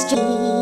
street.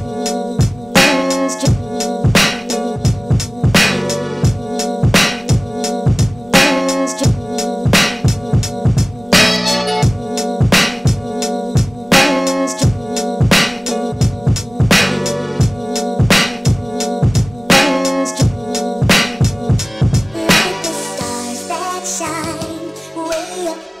よ。